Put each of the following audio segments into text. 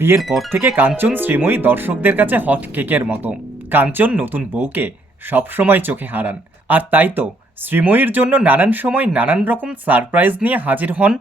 বিয়ের পর থেকে কাঞ্চন শ্রীময়ী দর্শকদের কাছে হট কেকের মতো। কাঞ্চন নতুন বউকে সবসময় চোখে হারান। আর তাই তো, শ্রীময়ীর জন্য নানান সময় নানান রকম সারপ্রাইজ নিয়ে হাজির হন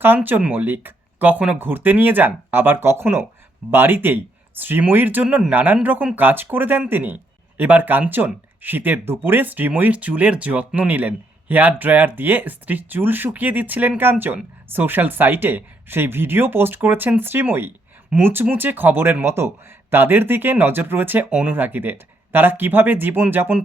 কাঞ্চন মল্লিক। কখনো ঘুরতে নিয়ে যান, আবার কখনো বাড়িতেই শ্রীময়ীর জন্য নানান রকম কাজ করে দেন তিনি। এবার কাঞ্চন শীতের দুপুরে শ্রীময়ীর চুলের যত্ন নিলেন। হেয়ার ড্রায়ার দিয়ে স্ত্রীর চুল শুকিয়ে দিচ্ছিলেন কাঞ্চন। সোশ্যাল সাইটে সেই ভিডিও পোস্ট করেছেন শ্রীময়ী। মুচমুচে খবরের মতো। তাদের দিকে নজর রয়েছে অনুরাগীদের। তারা কীভাবে জীবনযাপন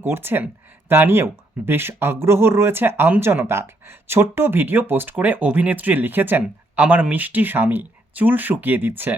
করছেন, তা নিয়েও বেশ আগ্রহ রয়েছে আমজনতার ছোট্ট ভিডিও পোস্ট করে অভিনেত্রী লিখেছেন, আমার মিষ্টি স্বামী, চুল শুকিয়ে দিচ্ছে।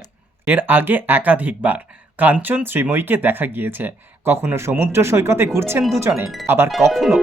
এর আগে একাধিকবার কাঞ্চন শ্রীময়ীকে দেখা গিয়েছে। কখনো সমুদ্র সৈকতে ঘুরছেন দুজনে, আবার কখনো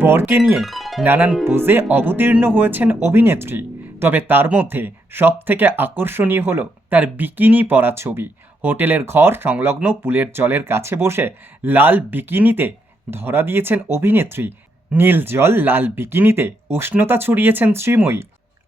বরকে নিয়ে নানান পোজে অবতীর্ণ হয়েছেন অভিনেত্রী। তবে তার মধ্যে সব থেকে আকর্ষণীয় হলো তার বিকিনি পরা ছবি। হোটেলের ঘর সংলগ্ন পুলের জলের কাছে বসে লাল বিকিনিতে ধরা দিয়েছেন অভিনেত্রী। নীল জল লাল বিকিনিতে উষ্ণতা ছড়িয়েছেন শ্রীময়ী।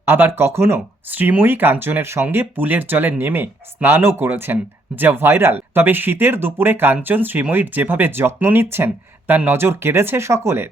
আবার কখনো শ্রীময়ী কাঞ্চনের সঙ্গে পুলের জলে নেমে স্নানও করেছেন। যা ভাইরাল। তবে শীতের দুপুরে কাঞ্চন শ্রীময়ীর যেভাবে যত্ন নিচ্ছেন, তার নজর কেড়েছে সকলের।